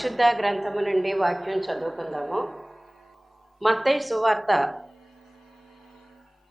పరిశుద్ధ గ్రంథము నుండి వాక్యం చదువుకుందాము. మత్తయ్య సువార్త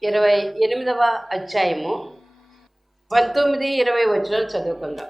ఇరవై ఎనిమిదవ అధ్యాయము పంతొమ్మిది ఇరవై వచనాలు చదువుకుందాం.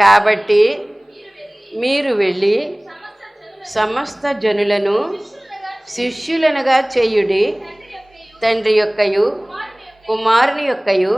కాబట్టి మీరు వెళ్ళి సమస్త జనులను శిష్యులనుగా చేయుడి తండ్రి యొక్కయు కుమారుని యొక్కయు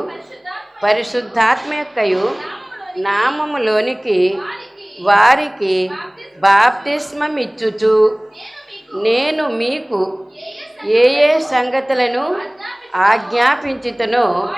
పరిశుద్ధాత్మ యొక్కయు నామములోనికి వారికి బాప్తిస్మమిచ్చుచు. నేను మీకు ఏ ఏ సంగతులను ఆజ్ఞాపించుతనో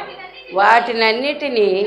వాటినన్నిటినీ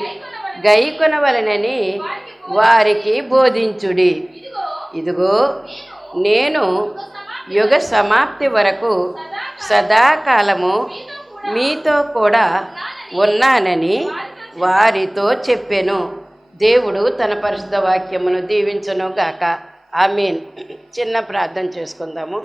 గైకొనవలనని వారికి బోధించుడి. ఇదిగో నేను యుగ సమాప్తి వరకు సదాకాలము మీతో కూడా ఉన్నానని వారితో చెప్పెను. దేవుడు తన పరిశుద్ధ వాక్యమును దీవించును గాక. ఆమీన్. చిన్న ప్రార్థన చేసుకుందాము.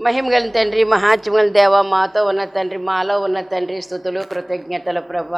మహిమగల తండ్రి మహాత్మల దేవ మాతో ఉన్న తండ్రి మాలో ఉన్న తండ్రి స్థుతులు కృతజ్ఞతలు ప్రభ.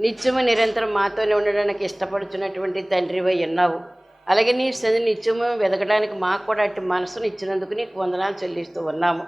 నిత్యము నిరంతరం మాతోనే ఉండడానికి ఇష్టపడుచున్నటువంటి తండ్రివై ఉన్నావు. అలాగే నీ సంధి నిత్యము వెదకడానికి మాకు కూడా అట్టి మనసును ఇచ్చినందుకు నీకు వందనాలు చెల్లిస్తూ ఉన్నాము.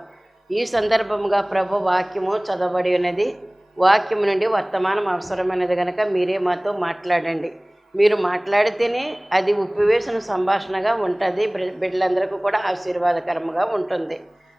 ఈ సందర్భముగా ప్రభు వాక్యము చదవబడి ఉన్నది. వాక్యం నుండి వర్తమానం అవసరమైనది కనుక మీరే మాతో మాట్లాడండి. మీరు మాట్లాడితేనే అది ఉప్పివేసిన సంభాషణగా ఉంటుంది. బిడ్డలందరికీ కూడా ఆశీర్వాదకరంగా ఉంటుంది.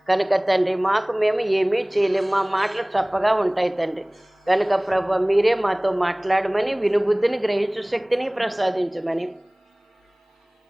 కనుక తండ్రి మాకు మేము ఏమీ చేయలేము మా మాటలు చప్పగా ఉంటాయి తండ్రి. కనుక ప్రభు మీరే మాతో మాట్లాడమని వినుబుద్ధిని గ్రహించు శక్తిని ప్రసాదించమని.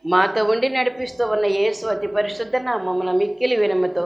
మాతో ఉండి నడిపిస్తూ ఉన్న యేసు అతి పరిశుద్ధ నామమున మిక్కిలి వినముతో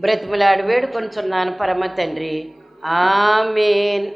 బ్రతిమలాడి వేడుకొంచున్నాను పరమ తండ్రి. ఆమెన్.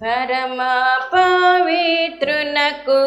పరమా పవిత్రునకు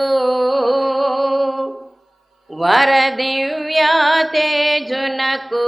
వరదివ్యా తేజునకు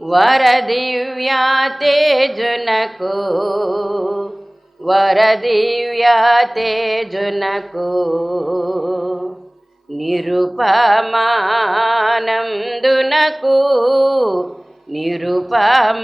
వరదివ్యా తేజునకు వరదివ్యా తేజునకు నిరుపమానందునకు నిరుపమానందునకు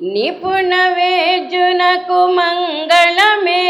నిపుణ వేజునకు మంగళమే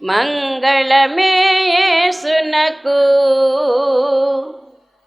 మంగళమే యేసునకు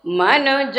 మనుజావాతారునకు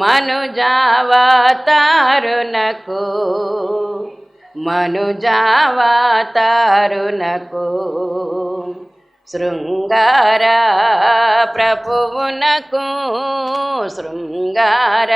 మనుజావాతారునకు. మనుజావాతారునకు శృంగార ప్రభువునకు శృంగార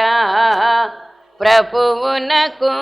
ప్రభువునకు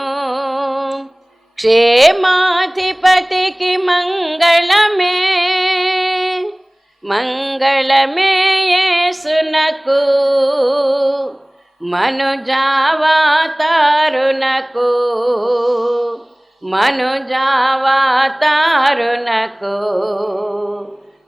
క్షేమాధిపతికి మంగళమే మంగళమే యేసునకు మనుజావాతారునకు మనుజావాతారునకు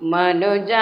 మనుజావాతారునకు.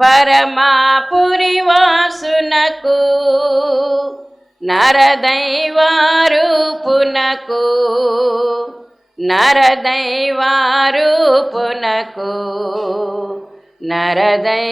పరమాపురివాసునకు నరదైవారూపునకు నరదైవారూపునకు నరదైవారూపునకు.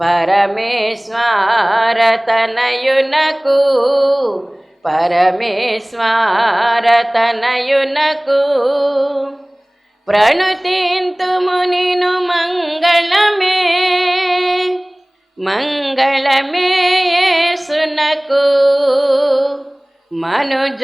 పరమేశ్వరతనయునకు పరమేశ్వరతనయునకు ప్రణుతింతుము నిను మంగళమే మంగళమే యేసునకు మనుజావాతారునకు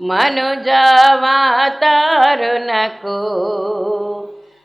మనుజావాతారునకు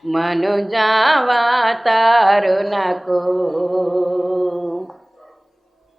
మనుజావాతారునకు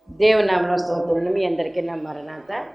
దేవునామన స్తోత్రులు మీ అందరికీ నా మరణాత.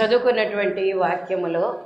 చదువుకున్నటువంటి వాక్యములో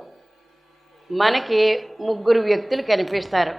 మనకి ముగ్గురు వ్యక్తులు కనిపిస్తారు.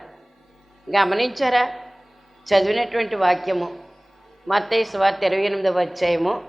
గమనించారా? చదివినటువంటి వాక్యము మత్తయ్య స్వార్త ఇరవై ఎనిమిదవ అధ్యాయము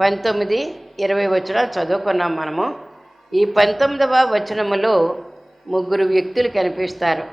పంతొమ్మిది ఇరవై వచనాలు చదువుకున్నాం మనము. ఈ పంతొమ్మిదవ వచనములో ముగ్గురు వ్యక్తులు కనిపిస్తారు.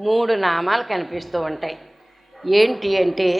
మూడు నామాలు కనిపిస్తూ ఉంటాయి. ఏంటి అంటే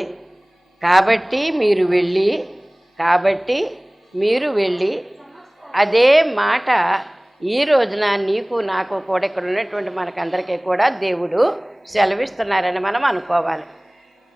కాబట్టి మీరు వెళ్ళి కాబట్టి మీరు వెళ్ళి అదే మాట ఈ రోజున నీకు నాకు కూడా ఇక్కడ ఉన్నటువంటి మనకందరికీ కూడా దేవుడు సెలవిస్తున్నారని మనం అనుకోవాలి.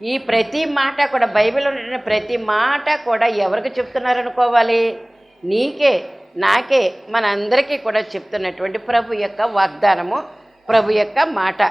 ఈ ప్రతి మాట కూడా బైబిల్ ఉన్న ప్రతి మాట కూడా ఎవరికి చెప్తున్నారనుకోవాలి? నీకే. నాకే మనందరికీ కూడా చెప్తున్నటువంటి ప్రభు యొక్క వాగ్దానము ప్రభు యొక్క మాట.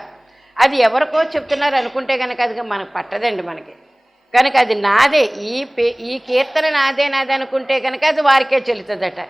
అది ఎవరికో చెప్తున్నారు అనుకుంటే కనుక అది మనకు పట్టదండి మనకి. కనుక అది నాదే ఈ పే ఈ కీర్తన నాదే నాదే అనుకుంటే కనుక అది వారికే చెల్లుతుందట.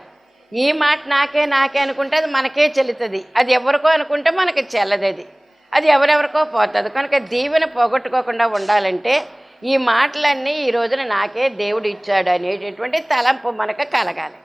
ఈ మాట నాకే నాకే అనుకుంటే అది మనకే చెల్లుతుంది. అది ఎవరికో అనుకుంటే మనకి చెల్లదు అది. అది ఎవరెవరికో పోతుంది. కనుక దీవెన పోగొట్టుకోకుండా ఉండాలంటే ఈ మాటలన్నీ ఈ రోజున నాకే దేవుడు ఇచ్చాడు అనేటటువంటి తలంపు మనకు కలగాలి.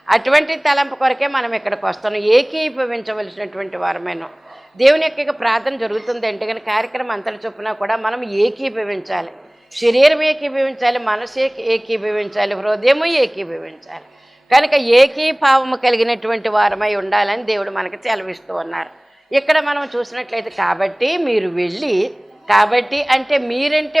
అటువంటి తలంపు కొరకే మనం ఇక్కడికి వస్తున్నాం. ఏకీభవించవలసినటువంటి వారమేను. దేవుని యొక్క ప్రార్థన జరుగుతుంది అంటే కానీ కార్యక్రమం అంతటి చొప్పున కూడా మనం ఏకీభవించాలి. శరీరం ఏకీభవించాలి మనసు ఏకీభవించాలి హృదయము ఏకీభవించాలి. కనుక ఏకీభావము కలిగినటువంటి వారమై ఉండాలని దేవుడు మనకు సెలవిస్తూ ఉన్నారు. ఇక్కడ మనం చూసినట్లయితే కాబట్టి మీరు వెళ్ళి కాబట్టి అంటే మీరంటే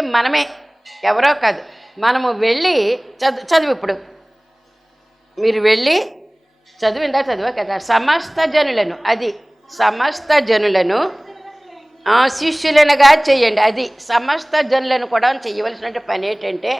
మనమే ఎవరో కాదు. మనము వెళ్ళి చదువు చదువు ఇప్పుడు. మీరు వెళ్ళి చదివిందా చదివా కదా. సమస్త జనులను అది సమస్త జనులను శిష్యులనగా శిష్యులనుగా చేయండి. అది సమస్త జనులను కూడా చేయవలసినటువంటి పని ఏంటంటే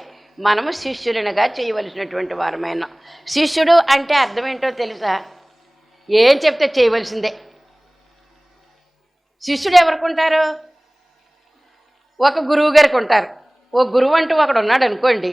మనము శిష్యులనుగా చేయవలసినటువంటి వారమైన. శిష్యుడు అంటే అర్థం ఏంటో తెలుసా? ఏం చెప్తే చేయవలసిందే. శిష్యుడు ఎవరికి ఉంటారు? ఒక గురువు గారికి ఉంటారు. ఓ గురువు అంటూ ఒకడు ఉన్నాడు అనుకోండి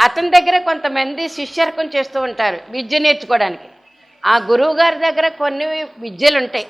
అతని దగ్గర కొంతమంది శిష్యర్కం చేస్తూ ఉంటారు విద్య నేర్చుకోవడానికి. ఆ గురువు గారి దగ్గర కొన్ని విద్యలు ఉంటాయి.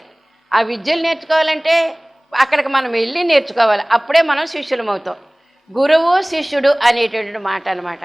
ఆ విద్యలు నేర్చుకోవాలంటే అక్కడికి మనం వెళ్ళి నేర్చుకోవాలి. అప్పుడే మనం శిష్యులం అవుతాం. గురువు శిష్యుడు అనేటటువంటి మాట అనమాట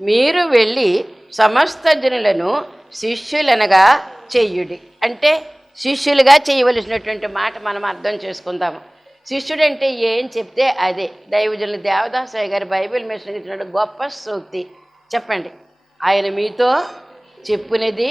మీరు వెళ్ళి సమస్త జనులను శిష్యులనగా చెయ్యుడి అంటే శిష్యులుగా చేయవలసినటువంటి మాట మనం అర్థం చేసుకుందాము. శిష్యుడు అంటే ఏం చెప్తే అదే. దైవజులు దేవదాసాయి గారి బైబిల్ మిషన్ ఇచ్చినట్టు గొప్ప సూక్తి. చెప్పండి. ఆయన మీతో చెప్పునది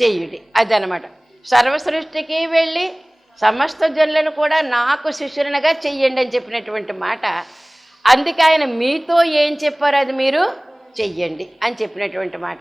చెయ్యుడి అదనమాట సర్వసృష్టికి వెళ్ళి సమస్త జనులను కూడా నాకు శిష్యునిగా చెయ్యండి అని చెప్పినటువంటి మాట. అందుకే ఆయన మీతో ఏం చెప్పారో అది మీరు చెయ్యండి అని చెప్పినటువంటి మాట.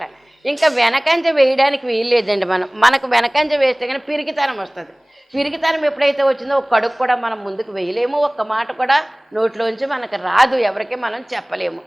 ఇంకా వెనకంజ వేయడానికి వీల్లేదండి మనం. మనకు వెనకంజ వేస్తే కానీ పిరికితనం వస్తుంది. పిరికితనం ఎప్పుడైతే వచ్చిందో ఒక కడుపు కూడా మనం ముందుకు వేయలేము. ఒక్క మాట కూడా నోట్లోంచి మనకు రాదు. ఎవరికి మనం చెప్పలేము.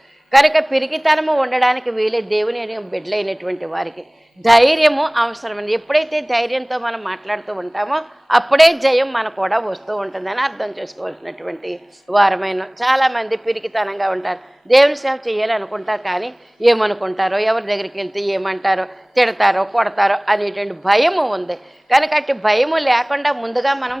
కనుక పిరికితనము ఉండడానికి వీలే దేవుని బిడ్డలైనటువంటి వారికి ధైర్యము అవసరమైనది ఎప్పుడైతే ధైర్యంతో మనం మాట్లాడుతూ ఉంటామో అప్పుడే జయం మనకు కూడా వస్తూ ఉంటుందని అర్థం చేసుకోవాల్సినటువంటి వారమైన చాలామంది పిరికితనంగా ఉంటారు. దేవుని సేవ చేయాలనుకుంటారు కానీ ఏమనుకుంటారో ఎవరి దగ్గరికి వెళ్తే ఏమంటారో తిడతారో కొడతారో అనేటువంటి భయము ఉంది. కనుక అట్టి భయము లేకుండా ముందుగా మనం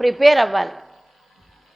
ప్రిపేర్ అవ్వాలి.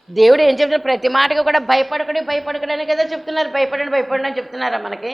దేవుడు ఏం చెప్తున్నారు ప్రతి మాటకు కూడా భయపడకడే భయపడకడనే కదా చెప్తున్నారు. భయపడండి భయపడండి అని చెప్తున్నారా మనకి?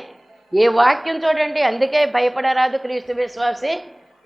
ఏ వాక్యం చూడండి అందుకే భయపడరాదు క్రీస్తు విశ్వాసి.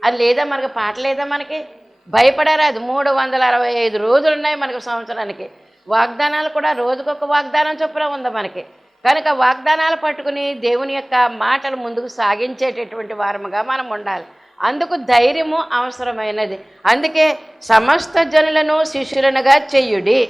అది లేదా మనకు పాట లేదా మనకి? భయపడరాదు. మూడు వందల అరవై ఐదు రోజులు ఉన్నాయి మనకు సంవత్సరానికి. వాగ్దానాలు కూడా రోజుకొక వాగ్దానం చొప్పున ఉంది మనకి. కనుక వాగ్దానాలు పట్టుకుని దేవుని యొక్క మాటలు ముందుకు సాగించేటటువంటి వారముగా మనం ఉండాలి. అందుకు ధైర్యము అవసరమైనది. అందుకే సమస్త జనులను శిష్యులనుగా చెయ్యుడి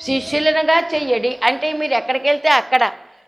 శిష్యులనుగా చెయ్యడి అంటే మీరు ఎక్కడికి వెళ్తే అక్కడ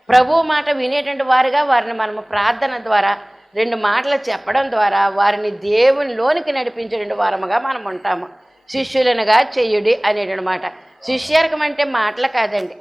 ప్రభు మాట వినేటువంటి వారుగా వారిని మనము ప్రార్థన ద్వారా రెండు మాటలు చెప్పడం ద్వారా వారిని దేవునిలోనికి నడిపించేటువంటి వారముగా మనం ఉంటాము. శిష్యులనుగా చెయ్యుడి అనేటువంటి మాట. శిష్యరకం అంటే మాటలు కాదండి.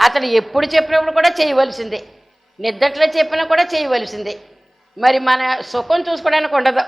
అతను ఎప్పుడు చెప్పినప్పుడు కూడా చేయవలసిందే. నిద్దట్లో చెప్పినా కూడా చేయవలసిందే. మరి మన సుఖం చూసుకోవడానికి ఉండదు.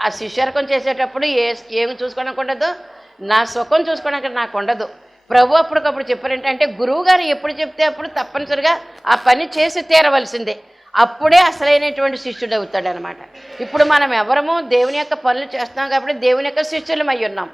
ఆ శిష్యరకం చేసేటప్పుడు ఏ ఏమి చూసుకోవడానికి ఉండదు? నా సుఖం చూసుకోవడానికి నాకు ఉండదు. ప్రభు అప్పటికప్పుడు చెప్పారంటే అంటే గురువు గారు ఎప్పుడు చెప్తే అప్పుడు తప్పనిసరిగా ఆ పని చేసి తీరవలసిందే. అప్పుడే అసలైనటువంటి శిష్యుడు అవుతాడు అనమాట ఇప్పుడు మనం ఎవరము దేవుని యొక్క పనులు చేస్తాం కాబట్టి దేవుని యొక్క శిష్యులమై ఉన్నాం.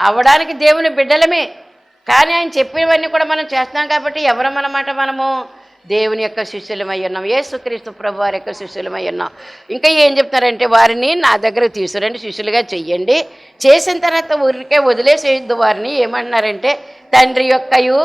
అవడానికి దేవుని బిడ్డలమే. కానీ ఆయన చెప్పినవన్నీ కూడా మనం చేస్తాం కాబట్టి ఎవరమన్నమాట మనము? దేవుని యొక్క శిష్యులమై ఉన్నాం. యేసుక్రీస్తు ప్రభు వారి యొక్క శిష్యులమై ఉన్నాం. ఇంకా ఏం చెప్తారంటే వారిని నా దగ్గర తీసుకురండి శిష్యులుగా చెయ్యండి. చేసిన తర్వాత ఊరికే వదిలేసేయద్దు వారిని. ఏమన్నారంటే తండ్రి యొక్కయు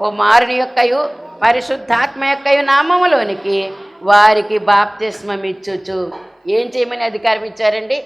కుమారుని యొక్కయు పరిశుద్ధాత్మ యొక్కయు నామములోనికి వారికి బాప్తిస్మం ఇచ్చుచు ఏం చేయమని అధికారం ఇచ్చారండి?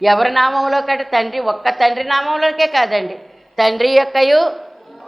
ఎవరి నామంలో కంటే తండ్రి ఒక్క తండ్రి నామంలోకే కాదండి. తండ్రి యొక్కయు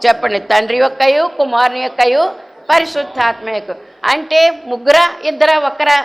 చెప్పండి తండ్రి యొక్కయు కుమారుని యొక్కయు పరిశుద్ధాత్మ యొక్క అంటే ముగ్గురా ఇద్దరా ఒక్కరా?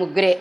ముగ్గురే.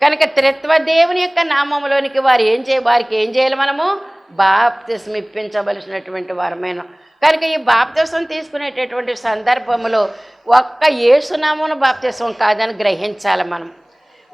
కనుక త్రిత్వ దేవుని యొక్క నామంలోనికి వారు ఏం చేయ వారికి ఏం చేయాలి మనము? బాప్తిసం ఇప్పించవలసినటువంటి వారమైన కనుక ఈ బాప్తీసం తీసుకునేటటువంటి సందర్భంలో ఒక్క ఏసునామమున బాప్తిసం కాదని గ్రహించాలి మనం.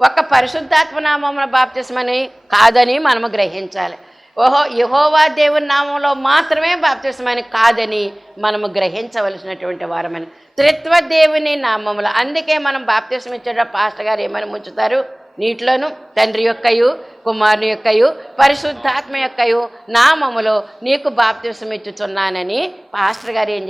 ఒక పరిశుద్ధాత్మ నామమున బాప్తిస్మని కాదని మనము గ్రహించాలి. ఓహో యహోవా దేవుని నామంలో మాత్రమే బాప్తిస్మని కాదని మనము గ్రహించవలసినటువంటి వారమని. త్రిత్వ దేవుని నామములో అందుకే మనం బాప్తిస్మ ఇచ్చేట పాస్టర్ గారు ఏమని ముంచుతారు? నీటిలోను తండ్రి యొక్కయు కుమారుని యొక్కయు పరిశుద్ధాత్మ యొక్కయు నామములో నీకు బాప్తిసం ఇచ్చుచున్నానని పాస్టర్ గారు ఏం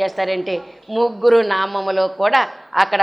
చేస్తారంటే ముగ్గురు నామములో కూడా అక్కడ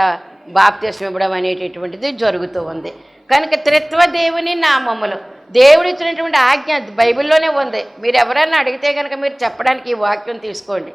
బాప్తిసం ఇవ్వడం అనేటటువంటిది జరుగుతూ ఉంది. కనుక త్రిత్వ దేవుని నామములు దేవుడు ఇచ్చినటువంటి ఆజ్ఞ బైబిల్లోనే ఉంది. మీరు ఎవరైనా అడిగితే కనుక మీరు చెప్పడానికి ఈ వాక్యం తీసుకోండి.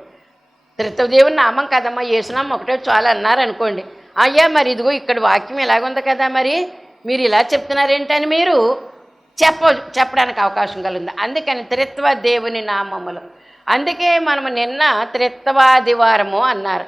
త్రిత్వదేవుని నామం కదమ్మా యేసునామం ఒకటే చాలు అన్నారు అనుకోండి అయ్యా మరి ఇదిగో ఇక్కడ వాక్యం ఎలాగుంది కదా మరి? మీరు ఇలా చెప్తున్నారేంటని మీరు చెప్ప చెప్పడానికి అవకాశం కలుగుంది అందుకని త్రిత్వ దేవుని నామములు. అందుకే మనము నిన్న త్రిత్వాదివారము అన్నారు.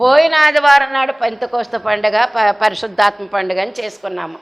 పోయిన ఆదివారం నాడు పంతకోస్త పండుగ ప పరిశుద్ధాత్మ పండుగ అని చేసుకున్నాము.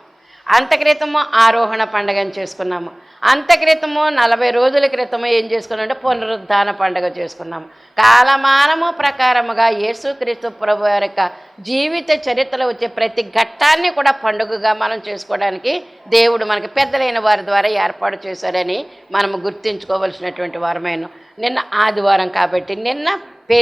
అంతక్రితము ఆరోహణ పండుగను చేసుకున్నాము. అంతక్రితము నలభై రోజుల క్రితము ఏం చేసుకున్నామంటే పునరుద్ధాన పండుగ చేసుకున్నాము. కాలమానము ప్రకారముగా యేసుక్రీస్తు ప్రభు యొక్క జీవిత చరిత్రలో వచ్చే ప్రతి ఘట్టాన్ని కూడా పండుగగా మనం చేసుకోవడానికి దేవుడు మనకి పెద్దలైన వారి ద్వారా ఏర్పాటు చేశారని మనము గుర్తించుకోవలసినటువంటి వారమైన నిన్న ఆదివారం కాబట్టి నిన్న పే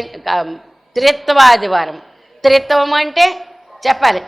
త్రిత్వాదివారం. త్రిత్వం అంటే చెప్పాలి.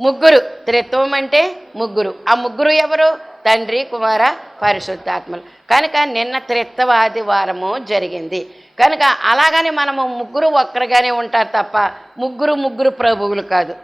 ముగ్గురు. త్రిత్వం అంటే ముగ్గురు. ఆ ముగ్గురు ఎవరు? తండ్రి కుమార పరిశుద్ధాత్మలు. కనుక నిన్న త్రిత్వాదివారము జరిగింది. కనుక అలాగని మనము ముగ్గురు ఒక్కరుగానే ఉంటారు తప్ప ముగ్గురు ముగ్గురు ప్రభువులు కాదు.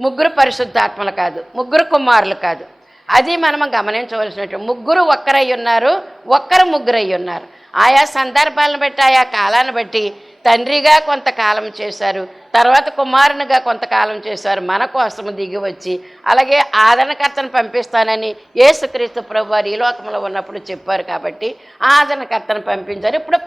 ముగ్గురు పరిశుద్ధాత్మలు కాదు. ముగ్గురు కుమారులు కాదు. అది మనం గమనించవలసినట్టు. ముగ్గురు ఒక్కరై ఉన్నారు ఒక్కరు ముగ్గురై ఉన్నారు. ఆయా సందర్భాలను బట్టి ఆయా కాలాన్ని బట్టి తండ్రిగా కొంతకాలం చేశారు తర్వాత కుమారునిగా కొంతకాలం చేశారు మన కోసం దిగి వచ్చి అలాగే ఆదరణకర్తను పంపిస్తానని యేసుక్రీస్తు ప్రభు వారు ఈ లోకంలో ఉన్నప్పుడు చెప్పారు కాబట్టి ఆదరణకర్తను పంపించారు. ఇప్పుడు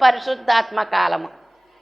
పరిశుద్ధాత్మ కాలము.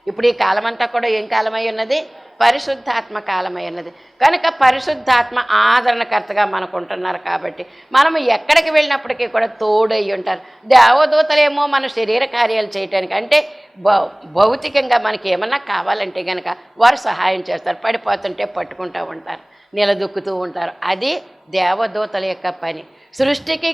ఇప్పుడు ఈ కాలం అంతా కూడా ఏం కాలమై ఉన్నది? పరిశుద్ధాత్మ కాలమైనది కనుక పరిశుద్ధాత్మ ఆదరణకర్తగా మనకు ఉంటున్నారు కాబట్టి మనం ఎక్కడికి వెళ్ళినప్పటికీ కూడా తోడై ఉంటారు. దేవదూతలేమో మన శరీర కార్యాలు చేయటానికి అంటే భౌ- భౌతికంగా మనకి ఏమన్నా కావాలంటే కనుక వారు సహాయం చేస్తారు. పడిపోతుంటే పట్టుకుంటూ ఉంటారు. నిలదొక్కుతూ ఉంటారు. అది దేవదూతల యొక్క పని. సృష్టికి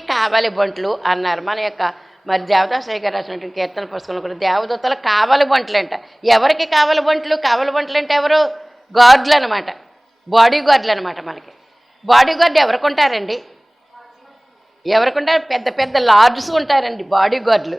కావాలి బంట్లు అన్నారు. మన యొక్క మరి దేవదాసాయి గారు రాసినటువంటి కీర్తన పుస్తకంలో కూడా దేవదూతలు కావలి బంట్లంట. అంట ఎవరికి కావలి బంట్లు? కావలి బంట్లు అంటే ఎవరు? గార్డులు అనమాట బాడీ గార్డులు అనమాట మనకి. బాడీ గార్డ్ ఎవరికి ఉంటారండి ఎవరికి ఉంటారు పెద్ద పెద్ద లార్డ్స్ ఉంటారండి బాడీ గార్డులు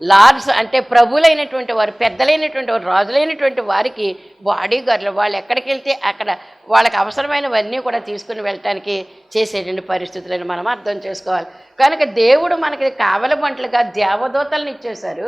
లార్డ్స్ అంటే ప్రభులైనటువంటి వారు పెద్దలైనటువంటి వారు రాజులైనటువంటి వారికి బాడీ గార్డులు వాళ్ళు ఎక్కడికి వెళ్తే అక్కడ వాళ్ళకి అవసరమైనవన్నీ కూడా తీసుకుని వెళ్ళటానికి చేసేటువంటి పరిస్థితులను మనం అర్థం చేసుకోవాలి. కనుక దేవుడు మనకి కావలబంట్లుగా దేవదూతలను ఇచ్చేశారు.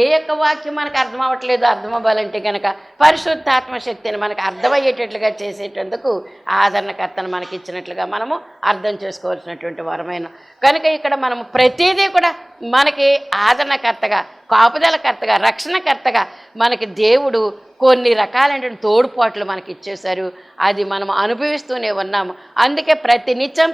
ఏ యొక్క వాక్యం మనకు అర్థం అవ్వట్లేదు అర్థం అవ్వాలంటే కనుక పరిశుద్ధాత్మ శక్తిని మనకు అర్థమయ్యేటట్లుగా చేసేటందుకు ఆదరణకర్తను మనకి ఇచ్చినట్లుగా మనము అర్థం చేసుకోవాల్సినటువంటి వరమైన. కనుక ఇక్కడ మనము ప్రతిదీ కూడా మనకి ఆదరణకర్తగా కాపుదలకర్తగా రక్షణకర్తగా మనకి దేవుడు కొన్ని రకాలైనటువంటి తోడుపాట్లు మనకి ఇచ్చేశారు అది మనం అనుభవిస్తూనే ఉన్నాము. అందుకే ప్రతి నిత్యం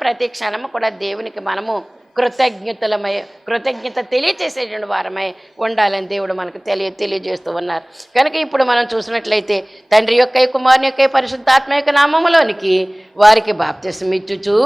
ప్రతి క్షణము కూడా దేవునికి మనము కృతజ్ఞతలమై కృతజ్ఞత తెలియచేసేటువంటి వారమై ఉండాలని దేవుడు మనకు తెలియ తెలియజేస్తూ ఉన్నారు. కనుక ఇప్పుడు మనం చూసినట్లయితే తండ్రి యొక్క కుమారుని యొక్క పరిశుద్ధాత్మ యొక్క నామములోనికి వారికి బాప్తిసం ఇచ్చుచు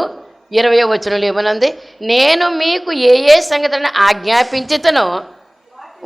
ఇరవై వచనంలో ఏమనుంది? నేను మీకు ఏ ఏ సంగతులను ఆజ్ఞాపించుతనో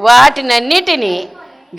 వాటినన్నిటినీ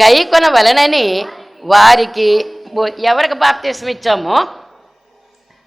గైకొన వలనని వారికి ఎవరికి బాప్తీసం ఇచ్చామో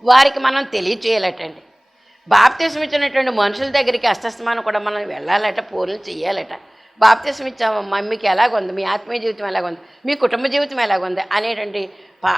వారికి మనం తెలియచేయాలటండి. బాప్తీసం ఇచ్చినటువంటి మనుషుల దగ్గరికి అస్తస్మానం కూడా మనం వెళ్ళాలట పూర్లు చేయాలట బాప్తీసం ఇచ్చాము మమ్మీకి ఎలాగుంది? మీ ఆత్మీయ జీవితం ఎలాగుంది? మీ కుటుంబ జీవితం ఎలాగుంది? అనేటువంటి పా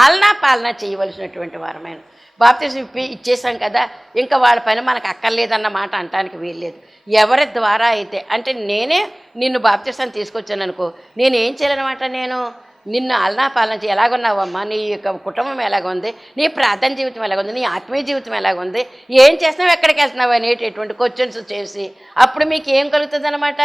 ఆలనా పాలన చేయవలసినటువంటి వారమైన. బాప్తీసం ఇప్పి ఇచ్చేసాం కదా ఇంకా వాళ్ళ పని మనకు అక్కర్లేదన్న మాట అనటానికి వీల్లేదు. ఎవరి ద్వారా అయితే అంటే నేనే నిన్ను బాప్తిసం తీసుకొచ్చాను అనుకో నేను ఏం చేయాలన్నమాట నేను? నిన్ను అల్లాపాలన చేయి. ఎలాగున్నావమ్మా? నీ యొక్క కుటుంబం ఎలాగుంది? నీ ప్రార్థన జీవితం ఎలాగుంది? నీ ఆత్మీయ జీవితం ఎలాగుంది? ఏం చేస్తున్నావు? ఎక్కడికి వెళ్తున్నావు? అనేటటువంటి క్వశ్చన్స్ చేసి అప్పుడు మీకు ఏం కలుగుతుంది అనమాట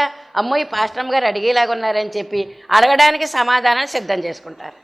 అమ్మో ఈ పాస్టమ్ గారు అడిగేలాగున్నారని చెప్పి అడగడానికి సమాధానం సిద్ధం చేసుకుంటారు.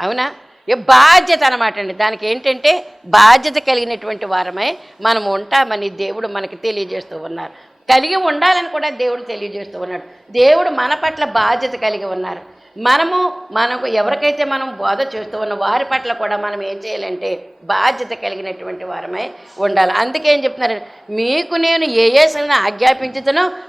అవునా? బాధ్యత అనమాట అండి. దానికి ఏంటంటే బాధ్యత కలిగినటువంటి వారమై మనం ఉంటామని దేవుడు మనకి తెలియజేస్తూ ఉన్నారు. కలిగి ఉండాలని కూడా దేవుడు తెలియజేస్తూ ఉన్నాడు. దేవుడు మన పట్ల బాధ్యత కలిగి ఉన్నారు. మనము మనకు ఎవరికైతే మనం బోధ చేస్తూ ఉన్న వారి పట్ల కూడా మనం ఏం చేయాలంటే బాధ్యత కలిగినటువంటి వారమై ఉండాలి. అందుకే ఏం చెప్తున్నారు? మీకు నేను ఏ ఏ సరైన ఆజ్ఞాపించుతానో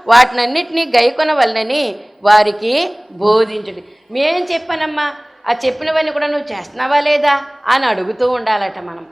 వాటినన్నింటినీ గైకొనవలనని వారికి బోధించండి. మేం చెప్పానమ్మా ఆ చెప్పినవన్నీ కూడా నువ్వు చేస్తున్నావా లేదా అని అడుగుతూ ఉండాలట మనం.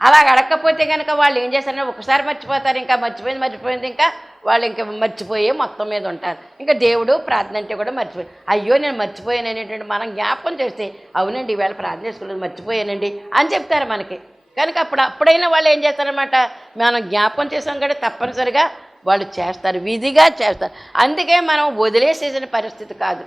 అలా అడగకపోతే కనుక వాళ్ళు ఏం చేస్తారంటే ఒకసారి మర్చిపోతారు ఇంకా మర్చిపోయింది మర్చిపోయింది ఇంకా వాళ్ళు ఇంకా మర్చిపోయి మొత్తం మీద ఉంటారు. ఇంకా దేవుడు ప్రార్థన అంటే కూడా మర్చిపోయి అయ్యో నేను మర్చిపోయాను అనేటువంటి మనం జ్ఞాపకం చేస్తే అవునండి ఈవేళ ప్రార్థన చేసుకోలేదు మర్చిపోయానండి అని చెప్తారు మనకి. కనుక అప్పుడు అప్పుడైనా వాళ్ళు ఏం చేస్తారనమాట మనం జ్ఞాపకం చేసాం కూడా తప్పనిసరిగా వాళ్ళు చేస్తారు విధిగా చేస్తారు. అందుకే మనం వదిలేసేసిన పరిస్థితి కాదు.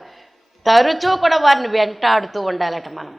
తరచూ కూడా వారిని వెంటాడుతూ ఉండాలట మనం.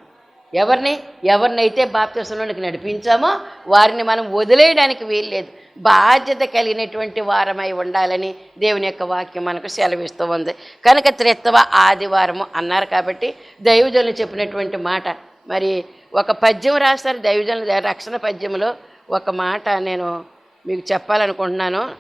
ఎవరిని ఎవరినైతే బాప్తిసంలోనికి నడిపించామో వారిని మనం వదిలేయడానికి వీల్లేదు. బాధ్యత కలిగినటువంటి వారమై ఉండాలని దేవుని యొక్క వాక్యం మనకు సెలవిస్తూ ఉంది. కనుక త్రిత్వ ఆదివారము అన్నారు కాబట్టి దైవజనులు చెప్పినటువంటి మాట. మరి ఒక పద్యం రాస్తారు దైవజనుల రక్షణ పద్యంలో ఒక మాట నేను మీకు చెప్పాలనుకుంటున్నాను.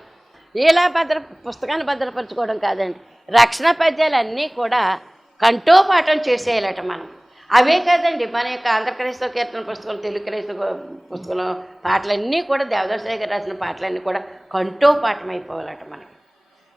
ఇలా భద్ర పుస్తకాన్ని భద్రపరచుకోవడం కాదండి. రక్షణ పద్యాలు అన్నీ కూడా కంఠోపాఠం చేసేయాలట మనం. అవే కాదండి మన యొక్క ఆంధ్ర క్రైస్తవ కీర్తన పుస్తకం తెలుగు క్రైస్తవ పుస్తకంలో పాటలన్నీ కూడా దేవదాసాయి గారు రాసిన పాటలన్నీ కూడా కంఠోపాఠం అయిపోవాలట మనకి.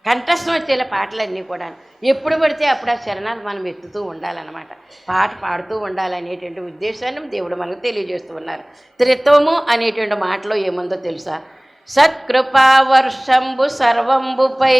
కంఠస్థం వచ్చేలా పాటలన్నీ కూడా ఎప్పుడు పడితే అప్పుడు ఆ చరణాలు మనం ఎత్తుతూ ఉండాలన్నమాట. పాట పాడుతూ ఉండాలనేటువంటి ఉద్దేశాన్ని దేవుడు మనకు తెలియజేస్తూ ఉన్నారు. త్రిత్వము అనేటువంటి మాటలో ఏముందో తెలుసా? సత్కృపా వర్షంబు సర్వంబుపై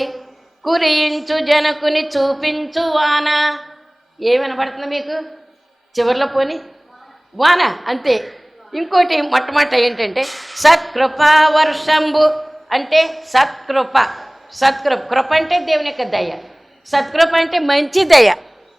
కురియించు జనకుని చూపించు వాన. ఏం వినబడుతుంది మీకు? చివరిలో పోని. వాన అంతే. ఇంకోటి మొట్టమొదట ఏంటంటే సత్కృప వర్షంబు అంటే సత్కృప. సత్కృప. కృప అంటే దేవుని యొక్క దయ. సత్కృప అంటే మంచి దయ.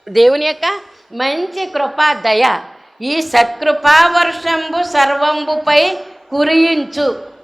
దేవుని యొక్క మంచి కృప దయ. ఈ సత్కృప వర్షంబు సర్వంబుపై కురియించు.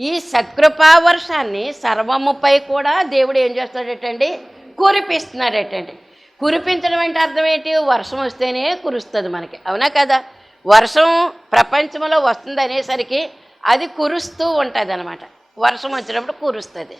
ఈ సత్కృపా వర్షాన్ని సర్వముపై కూడా దేవుడు ఏం చేస్తాడటండి కురిపిస్తున్నాడటండి. కురిపించడం అంటే అర్థం ఏంటి? వర్షం వస్తేనే కురుస్తుంది మనకి. అవునా కదా? వర్షం ప్రపంచంలో వస్తుంది అనేసరికి అది కురుస్తూ ఉంటుంది అనమాట వర్షం వచ్చినప్పుడు కురుస్తుంది.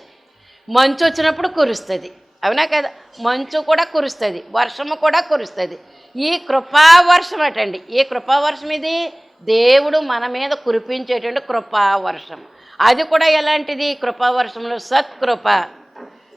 మంచు వచ్చినప్పుడు కురుస్తుంది. అవునా కదా? మంచు కూడా కురుస్తుంది. వర్షము కూడా కురుస్తుంది. ఈ కృపావర్షం అటండి. ఈ కృపావర్షం ఇది? దేవుడు మన మీద కురిపించేటువంటి కృపావర్షం. అది కూడా ఎలాంటిది? కృపావర్షంలో సత్కృప.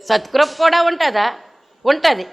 సత్కృప కూడా ఉంటుందా? ఉంటుంది.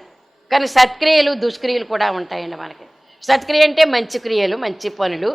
కానీ సత్క్రియలు దుష్క్రియలు కూడా ఉంటాయండి మనకి సత్క్రియ అంటే మంచి క్రియలు మంచి పనులు.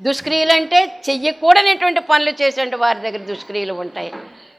దుష్క్రియలు అంటే చెయ్యకూడనటువంటి పనులు చేసేటువంటి వారి దగ్గర దుష్క్రియలు ఉంటాయి.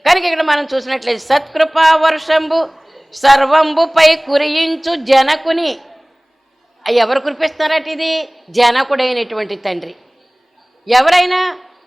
కనుక ఇక్కడ మనం చూసినట్లయితే సత్కృపా వర్షంబు సర్వంబుపై కురియించు జనకుని. ఎవరు కురిపిస్తారట ఇది? జనకుడైనటువంటి తండ్రి. ఎవరైనా?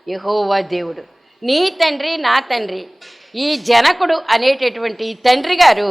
యహోవా దేవుడు. నీ తండ్రి నా తండ్రి. ఈ జనకుడు అనేటటువంటి తండ్రి గారు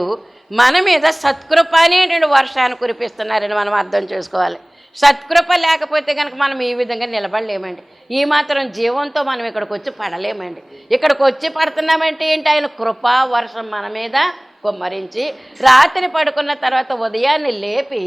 మన మీద సత్కృప అనేటువంటి వర్షాన్ని కురిపిస్తున్నారని మనం అర్థం చేసుకోవాలి. సత్కృప లేకపోతే కనుక మనం ఈ విధంగా నిలబడలేమండి. ఈ మాత్రం జీవంతో మనం ఇక్కడికి వచ్చి పడలేమండి. ఇక్కడికి వచ్చి పడుతున్నామంటే ఏంటి? ఆయన కృపా వర్షం మన మీద కుమ్మరించి రాత్రి పడుకున్న తర్వాత ఉదయాన్నే లేపి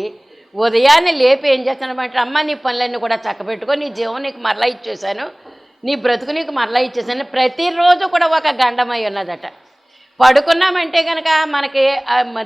ఉదయాన్నే లేపి ఏం చేస్తానంటే అమ్మ నీ పనులన్నీ కూడా చక్కబెట్టుకో నీ జీవం నీకు మరలా ఇచ్చేసాను నీ బ్రతుకు నీకు మరలా ఇచ్చేసాను ప్రతిరోజు కూడా ఒక గండమై ఉన్నదట. పడుకున్నామంటే కనుక మనకి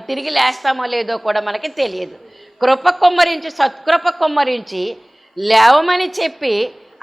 తిరిగి లేస్తామో లేదో కూడా మనకి తెలియదు. కృప కొమ్మరించి సత్కృప కొమ్మరించి లేవమని చెప్పి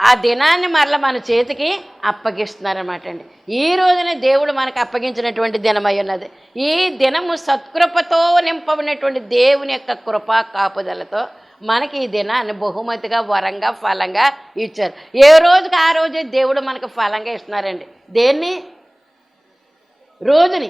ఆ దినాన్ని మరల మన చేతికి అప్పగిస్తున్నారన్నమాట అండి. ఈ రోజున దేవుడు మనకు అప్పగించినటువంటి దినమై ఉన్నది. ఈ దినము సత్కృపతో నింపబడినటువంటి దేవుని యొక్క కృప కాపుదలతో మనకి ఈ దినాన్ని బహుమతిగా వరంగా ఫలంగా ఇచ్చారు. ఏ రోజుకి ఆ రోజే దేవుడు మనకు ఫలంగా ఇస్తున్నారండి. దేన్ని? రోజుని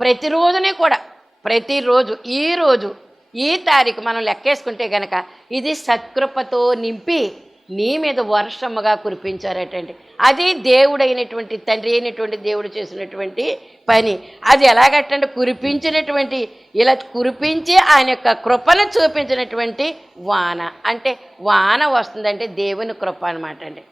ప్రతిరోజుని కూడా ప్రతిరోజు ఈ రోజు ఈ తారీఖు మనం లెక్కేసుకుంటే గనక ఇది సత్కృపతో నింపి నీ మీద వర్షముగా కురిపించారటండి. అది దేవుడైనటువంటి తండ్రి అయినటువంటి దేవుడు చేసినటువంటి పని. అది ఎలాగట్టండి కురిపించినటువంటి ఇలా కురిపించి ఆయన యొక్క కృపను చూపించినటువంటి వాన. అంటే వాన వస్తుందంటే దేవుని కృప అనమాట అండి.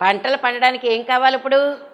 పంటలు పండడానికి ఏం కావాలి ఇప్పుడు?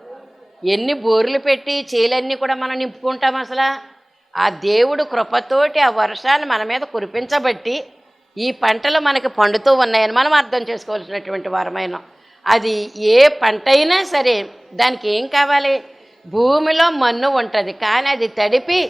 ఎన్ని బోర్లు పెట్టి చేలన్నీ కూడా మనం నింపుకుంటాం అసలు? ఆ దేవుడు కృపతోటి ఆ వర్షాన్ని మన మీద కురిపించబట్టి ఈ పంటలు మనకి పండుతూ ఉన్నాయని మనం అర్థం చేసుకోవాల్సినటువంటి వారమైన. అది ఏ పంట అయినా సరే దానికి ఏం కావాలి? భూమిలో మన్ను ఉంటుంది. కానీ అది తడిపి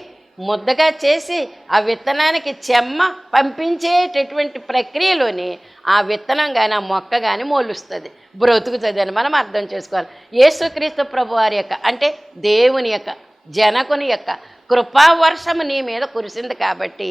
ముద్దగా చేసి ఆ విత్తనానికి చెమ్మ పంపించేటటువంటి ప్రక్రియలోని ఆ విత్తనం కానీ ఆ మొక్క కానీ మొలుస్తుంది. బ్రతుకుతుంది అని మనం అర్థం చేసుకోవాలి. యేసుక్రీస్తు ప్రభు వారి యొక్క అంటే దేవుని యొక్క జనకుని యొక్క కృపావర్షము నీ మీద కురిసింది కాబట్టి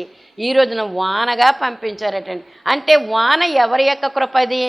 ఈ రోజున వానగా పంపించారటండి. అంటే వాన ఎవరి యొక్క కృపది?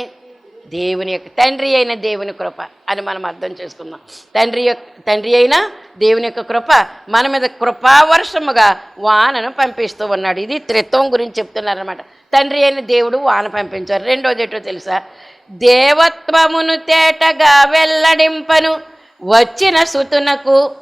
దేవుని యొక్క తండ్రి అయిన దేవుని కృప అని మనం అర్థం చేసుకుందాం. తండ్రి యొక్క తండ్రి అయిన దేవుని యొక్క కృప మన మీద కృపావర్షముగా వానను పంపిస్తూ ఉన్నాడు. ఇది త్రిత్వం గురించి చెప్తున్నారనమాట తండ్రి అయిన దేవుడు వాన పంపించారు. రెండోది ఏంటో తెలుసా? దేవత్వమును తేటగా వెల్లడింపను. వచ్చిన సుతునకు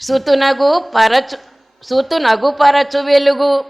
సుతునగు పరచు సుతునగు పరచు వెలుగు.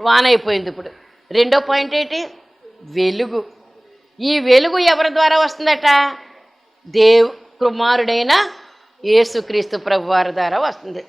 వాన అయిపోయింది ఇప్పుడు. రెండో పాయింట్ ఏంటి? వెలుగు. ఈ వెలుగు ఎవరి ద్వారా వస్తుందట? దేవ్ కుమారుడైన యేసుక్రీస్తు ప్రభు వారి ద్వారా వస్తుంది.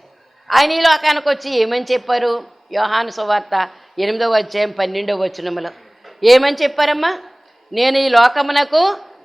ఆయన ఈ లోకానికి వచ్చి ఏమని చెప్పారు? యోహాను సువార్త ఎనిమిదవ అధ్యాయం పన్నెండవ వచనములో. ఏమని చెప్పారమ్మా? నేను ఈ లోకమునకు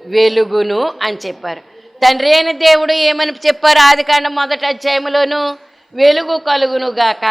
వెలుగును అని చెప్పారు. తండ్రి అయిన దేవుడు ఏమని చెప్పారు? ఆదికాండం మొదటి అధ్యాయంలోను వెలుగు కలుగును గాక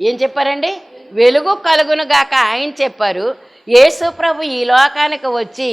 ఏం చెప్పారండి? వెలుగు కలుగును గాక ఆయన చెప్పారు. యేసు ప్రభు ఈ లోకానికి వచ్చి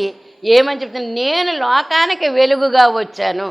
ఏమని చెప్తున్నా నేను లోకానికి వెలుగుగా వచ్చాను.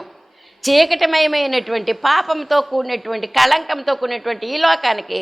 చీకటిమయమైనటువంటి పాపంతో కూడినటువంటి కళంకంతో కూడినటువంటి ఈ లోకానికి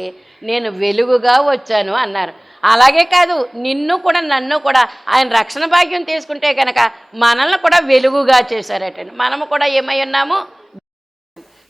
నేను వెలుగుగా వచ్చాను అన్నారు. అలాగే కాదు నిన్ను కూడా నన్ను కూడా ఆయన రక్షణ భాగ్యం తీసుకుంటే కనుక మనల్ని కూడా వెలుగుగా చేశారటండి. మనము కూడా ఏమై ఉన్నాము?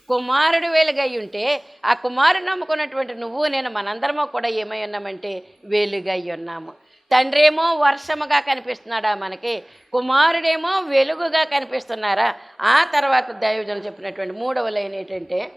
కుమారుడు వెలుగై ఉంటే ఆ కుమారుడు నమ్ముకున్నటువంటి నువ్వు నేను మనందరము కూడా ఏమై ఉన్నామంటే వెలుగై ఉన్నాము. తండ్రి ఏమో వర్షముగా కనిపిస్తున్నాడా మనకి కుమారుడేమో వెలుగుగా కనిపిస్తున్నారా? ఆ తర్వాత దైవజనం చెప్పినటువంటి మూడవ లైన్ ఏంటంటే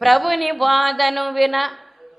ప్రభుని బాధను విన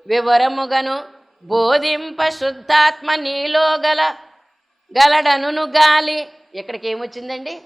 వివరముగను బోధింప శుద్ధాత్మ నీలో గల గలడనును గాలి. ఇక్కడికి ఏమొచ్చిందండి?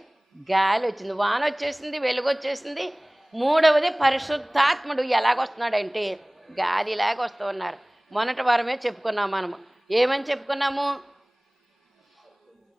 గాలి వచ్చింది వాన వచ్చేసింది వెలుగు వచ్చేసింది. మూడవది పరిశుద్ధాత్ముడు ఎలాగొస్తున్నాడంటే గాలిలాగా వస్తూ ఉన్నారు. మొన్నటి వారమే చెప్పుకున్నాం మనము. ఏమని చెప్పుకున్నాము?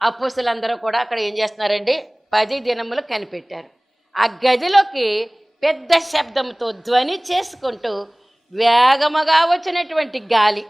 అప్పుసులందరూ కూడా అక్కడ ఏం చేస్తున్నారండి? పది దినములు కనిపెట్టారు. ఆ గదిలోకి పెద్ద శబ్దంతో ధ్వని చేసుకుంటూ వేగముగా వచ్చినటువంటి గాలి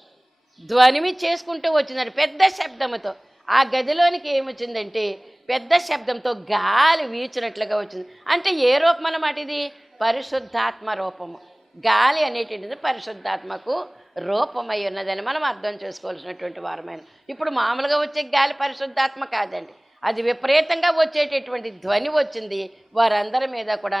ధ్వనిమి చేసుకుంటూ వచ్చినారు పెద్ద శబ్దముతో. ఆ గదిలోనికి ఏమొచ్చిందంటే పెద్ద శబ్దంతో గాలి వీచినట్లుగా వచ్చింది. అంటే ఏ రూపం అన్నమాట ఇది? పరిశుద్ధాత్మ రూపము. గాలి అనేటువంటిది పరిశుద్ధాత్మకు రూపమై ఉన్నదని మనం అర్థం చేసుకోవాల్సినటువంటి వారమైన. ఇప్పుడు మామూలుగా వచ్చే గాలి పరిశుద్ధాత్మ కాదండి. అది విపరీతంగా వచ్చేటటువంటి ధ్వని వచ్చింది. వారందరి మీద కూడా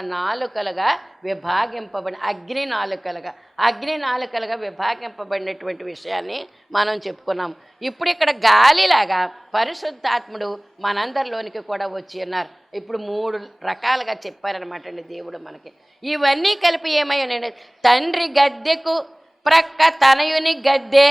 నాలుకలుగా విభాగింపబడి అగ్ని నాలుకలుగా అగ్ని నాలుకలుగా విభాగింపబడినటువంటి విషయాన్ని మనం చెప్పుకున్నాం. ఇప్పుడు ఇక్కడ గాలిలాగా పరిశుద్ధాత్ముడు మనందరిలోనికి కూడా వచ్చి ఉన్నారు. ఇప్పుడు మూడు రకాలుగా చెప్పారనమాట అండి దేవుడు మనకి. ఇవన్నీ కలిపి ఏమయ్యానండి తండ్రి గద్దెకు ప్రక్క తనయుని గద్దె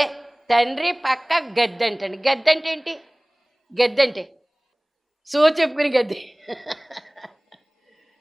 తండ్రి పక్క గద్దె అంటండి గద్దె అంటే ఏంటి గద్దె అంటే సో చెప్పుకుని గద్దె.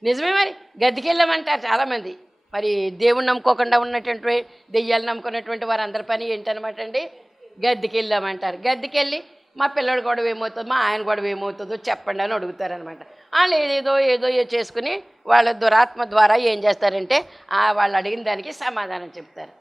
నిజమే మరి? గద్దెకి వెళ్ళమంటారు చాలామంది. మరి దేవుని నమ్ముకోకుండా ఉన్నటువంటి దెయ్యాలు నమ్ముకున్నటువంటి వారు అందరి పని ఏంటనమాట అండి? గద్దెకి వెళ్ళామంటారు. గద్దెకి వెళ్ళి మా పిల్లడు గొడవ ఏమవుతుందో మా ఆయన గొడవ ఏమవుతుందో చెప్పండి అని అడుగుతారనమాట వాళ్ళు ఏదేదో ఏదో ఏ చేసుకుని వాళ్ళ దురాత్మ ద్వారా ఏం చేస్తారంటే వాళ్ళు అడిగిన దానికి సమాధానం చెప్తారు.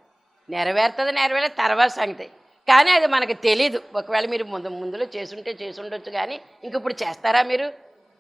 నెరవేరుతుంది నెరవేరే తర్వాత సంగతి. కానీ అది మనకు తెలీదు. ఒకవేళ మీరు ముందు ముందులో చేసుంటే చేసుండొచ్చు కానీ ఇంక ఇప్పుడు చేస్తారా మీరు?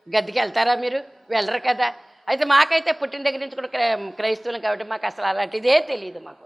గద్దెకి వెళ్తారా మీరు? వెళ్ళరు కదా. అయితే మాకైతే పుట్టిన దగ్గర నుంచి కూడా క్రైస్తవులు కాబట్టి మాకు అసలు అలాంటిదే తెలియదు మాకు.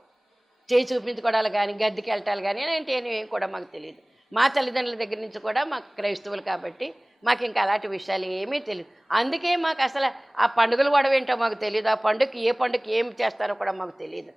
చేయి చూపించుకోవడాలు కానీ గద్దెకి వెళ్ళటాలు కానీ ఏంటి అని ఏం కూడా మాకు తెలియదు మా తల్లిదండ్రుల దగ్గర నుంచి కూడా మాకు క్రైస్తవులు కాబట్టి మాకు ఇంకా అలాంటి విషయాలు ఏమీ తెలియదు అందుకే మాకు అసలు ఆ పండుగలు కూడా ఏంటో మాకు తెలియదు ఆ పండుగకి ఏ పండుగకి ఏం చేస్తారో కూడా మాకు తెలియదు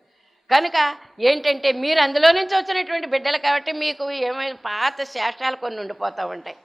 కనుక ఏంటంటే మీరు అందులో నుంచి వచ్చినటువంటి బిడ్డలు కాబట్టి మీకు ఏమైనా పాత శాస్త్రాలు కొన్ని ఉండిపోతూ ఉంటాయి.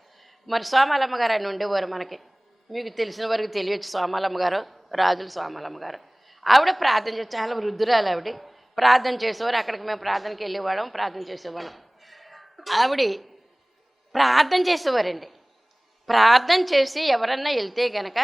మరి సోమాలమ్మ గారు అని ఉండేవారు మనకి. మీకు తెలిసిన వరకు తెలియచ్చు సోమాలమ్మ గారు రాజులు సోమాలమ్మ గారు. ఆవిడ ప్రార్థన చేసి చాలా వృద్ధురాలు ఆవిడ. ప్రార్థన చేసేవారు అక్కడికి మేము ప్రార్థనకి వెళ్ళేవాళ్ళం ప్రార్థన చేసేవాళ్ళం. ఆవిడ ప్రార్థన చేసేవారండి. ప్రార్థన చేసి ఎవరన్నా వెళ్తే గనక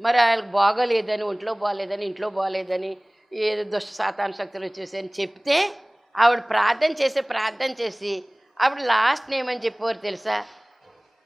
మరి వాళ్ళకి బాగోలేదని ఒంట్లో బాగోలేదని ఇంట్లో బాగోలేదని ఏదో దుష్ట సాతాన శక్తులు వచ్చేసి అని చెప్తే ఆవిడ ప్రార్థన చేసి ప్రార్థన చేసి ఆవిడ లాస్ట్ ఏమని చెప్పేవారు తెలుసా?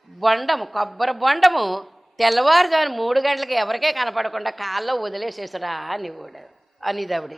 బొండము కొబ్బరి బొండము తెల్లవారుజాము మూడు గంటలకి ఎవరికే కనపడకుండా కాల్లో వదిలేసేసరా అనేవాడు అనేది ఆవిడ.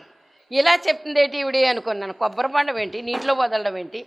ఇలా చెప్తుంది ఏంటి ఈవిడి అనుకున్నాను. కొబ్బరి బొండం ఏంటి? నీటిలో వదలడం ఏంటి?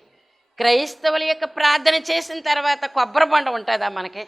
క్రైస్తవుల యొక్క ప్రార్థన చేసిన తర్వాత కొబ్బరి బొండం ఉంటుందా మనకి?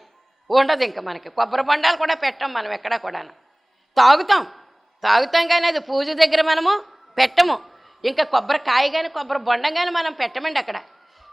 ఉండదు ఇంకా మనకి. కొబ్బరి బొండాలు కూడా పెట్టం మనం ఎక్కడా కూడాను. తాగుతాం. తాగుతాం కానీ అది పూజ దగ్గర మనము పెట్టము. ఇంకా కొబ్బరికాయ కానీ కొబ్బరి బొండం కానీ మనం పెట్టమండి అక్కడ.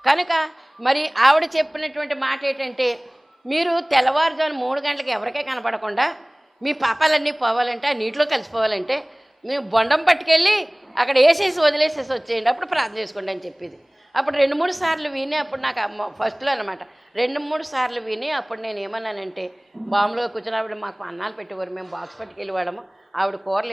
కనుక మరి ఆవిడ చెప్పినటువంటి మాట ఏంటంటే మీరు తెల్లవారుజాము మూడు గంటలకు ఎవరికే కనపడకుండా మీ పాపాలన్నీ పోవాలంటే ఆ నీటిలో కలిసిపోవాలంటే మేము బొండం పట్టుకెళ్ళి అక్కడ వేసేసి వదిలేసేసి వచ్చేయండి. అప్పుడు ప్రార్థన చేసుకోండి అని చెప్పేది. అప్పుడు రెండు మూడు సార్లు విని అప్పుడు నాకు అమ్మ- ఫస్ట్లో అనమాట రెండు మూడు సార్లు విని అప్పుడు నేను ఏమన్నానంటే బాంబులో కూర్చున్నప్పుడు మాకు అన్నాలు పెట్టేవారు. మేము బాక్స్ పట్టుకెళ్ళి వాడము ఆవిడ కూరలు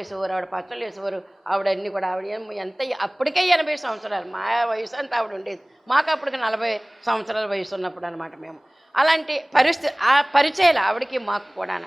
వేసేవారు ఆవిడ పచ్చళ్ళు వేసేవారు ఆవిడ అన్నీ కూడా ఆవిడ ఎంత అప్పటికే ఎనభై సంవత్సరాలు. మా వయసు అంతా ఆవిడ ఉండేది. మాకు అప్పటికి నలభై సంవత్సరాల వయసు ఉన్నప్పుడు అనమాట మేము. అలాంటి పరిస్థితి ఆ పరిచయాలు ఆవిడకి మాకు కూడా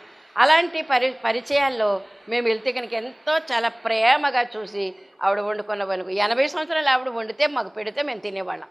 అలాంటి పరి పరిచయాల్లో మేము వెళ్తే కనుక ఎంతో చాలా ప్రేమగా చూసి ఆవిడ వండుకున్న వనుకు ఎనభై సంవత్సరాలు ఆవిడ వండితే మాకు పెడితే మేము తినేవాళ్ళం.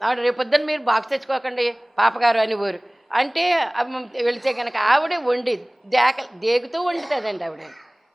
ఆవిడ రేపొద్దున మీరు బాక్స్ తెచ్చుకోకండి పాపగారు అని ఊరు. అంటే వెళితే కనుక ఆవిడే వండి దేక దేగుతూ వండుతుందండి ఆవిడ.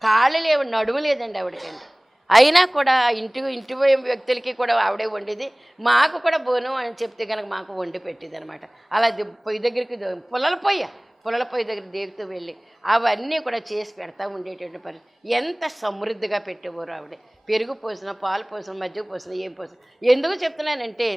కాళ్ళు లేవు నడుము లేదండి ఆవిడకండి. అయినా కూడా ఇంటి ఇంటి వ్యక్తులకి కూడా ఆవిడే వండేది. మాకు కూడా బోను అని చెప్తే కనుక మాకు వండి పెట్టేది అనమాట అలా పొయ్యి దగ్గరికి పొలల పొయ్య పొలల పొయ్యి దగ్గర దేగుతూ వెళ్ళి అవన్నీ కూడా చేసి పెడతా ఉండేటువంటి పరిస్థితి ఎంత సమృద్ధిగా పెట్టేవారు ఆవిడ. పెరుగు పోసిన పాలు పోసిన మజ్జిగ పోసిన ఏం పోసిన. ఎందుకు చెప్తున్నానంటే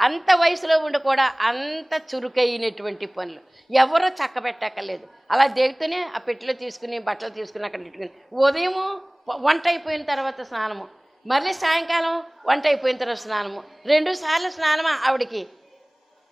అంత వయసులో ఉండి కూడా అంత చురుకైనటువంటి పనులు. ఎవరో చక్కబెట్టక్కర్లేదు. అలా దిగుతూనే ఆ పెట్టెలో తీసుకుని బట్టలు తీసుకుని అక్కడ పెట్టుకుని. ఉదయము వంట అయిపోయిన తర్వాత స్నానము. మళ్ళీ సాయంకాలం వంట అయిపోయిన తర్వాత స్నానము. రెండు సార్లు స్నానమా ఆవిడకి?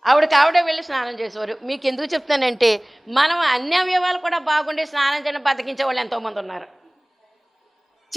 ఆవిడకి ఆవిడే వెళ్ళి స్నానం చేసేవారు. మీకు ఎందుకు చెప్తానంటే మనం అన్ని అవయవాలు కూడా బాగుండి స్నానం చేయడం బతికించే వాళ్ళు ఎంతోమంది ఉన్నారు.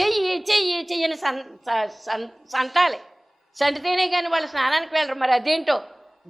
చెయ్యి చెయ్యి చెయ్యని సన్ సన్- సంటాలి. సంటితేనే కానీ వాళ్ళు స్నానానికి వెళ్ళరు. మరి అదేంటో?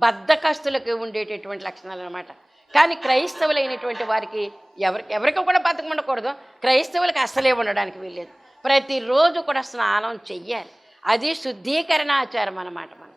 బద్ధకస్తులకు ఉండేటటువంటి లక్షణాలు అనమాట కానీ క్రైస్తవులైనటువంటి వారికి ఎవరికి ఎవరికి కూడా బతకం ఉండకూడదు. క్రైస్తవులకు అస్సలే ఉండడానికి వీల్లేదు. ప్రతిరోజు కూడా స్నానం చెయ్యాలి. అది శుద్ధీకరణ ఆచారం అన్నమాట మనం.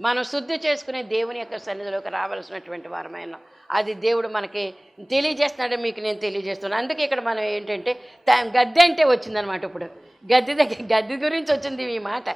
మనం శుద్ధి చేసుకునే దేవుని యొక్క సన్నిధిలోకి రావాల్సినటువంటి వారమైన అది దేవుడు మనకి తెలియజేస్తున్నాడు మీకు నేను తెలియజేస్తున్నాను. అందుకే ఇక్కడ మనం ఏంటంటే గద్దె అంటే వచ్చిందనమాట ఇప్పుడు. గద్దె దగ్గర గద్దె గురించి వచ్చింది ఈ మాట.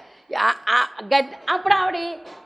అప్పుడు ఆవిడ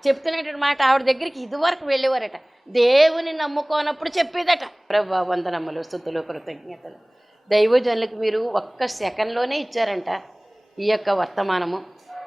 చెప్తున్నటువంటి మాట ఆవిడ దగ్గరికి ఇదివరకు వెళ్ళేవారట. దేవుని నమ్ముకోనప్పుడు చెప్పేదట. ప్రభు వందనమ్మలు స్థుతులు కృతజ్ఞతలు. దైవజనులకు మీరు ఒక్క సెకండ్లోనే ఇచ్చారంట ఈ యొక్క వర్తమానము.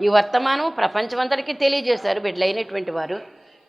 ఈ వర్తమానం ప్రపంచమంతటికి తెలియజేశారు బిడ్డలైనటువంటి వారు.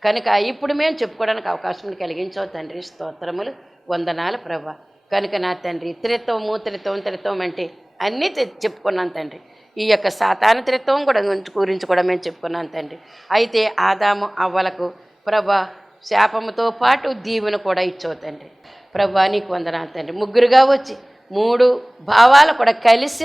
కనుక ఇప్పుడు మేము చెప్పుకోవడానికి అవకాశం కలిగించావు తండ్రి స్తోత్రములు వందనాలు ప్రభ. కనుక నా తండ్రి త్రిత్వము త్రిత్వం త్రిత్వం అంటే అన్నీ చెప్పుకున్నాను తండ్రి. ఈ యొక్క సాతానత్రిత్వం కూడా గురించి- కూడా మేము చెప్పుకున్నాం తండ్రి. అయితే ఆదాము అవ్వలకు ప్రభా శాపముతో పాటు దీవెన కూడా ఇచ్చావు తండ్రి. ప్రభా నీకు వందనాలు తండ్రి. ముగ్గురుగా వచ్చి మూడు భావాలు కూడా కలిసి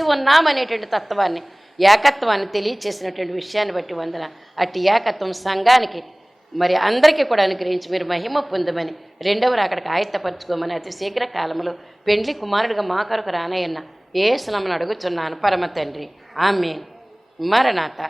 ఉన్నామనేటువంటి తత్వాన్ని ఏకత్వాన్ని తెలియచేసినటువంటి విషయాన్ని బట్టి వందన అట్టి ఏకత్వం సంఘానికి మరి అందరికీ కూడా అనుగ్రహించి మీరు మహిమ పొందమని రెండవ అక్కడికి ఆయత్తపరచుకోమని అతి శీఘ్ర కాలంలో పెండ్లి కుమారుడిగా మా కొరకు రానయ్యన్న ఏ స్నామని అడుగుచున్నాను. పరమ తండ్రి. ఆమె మరణాత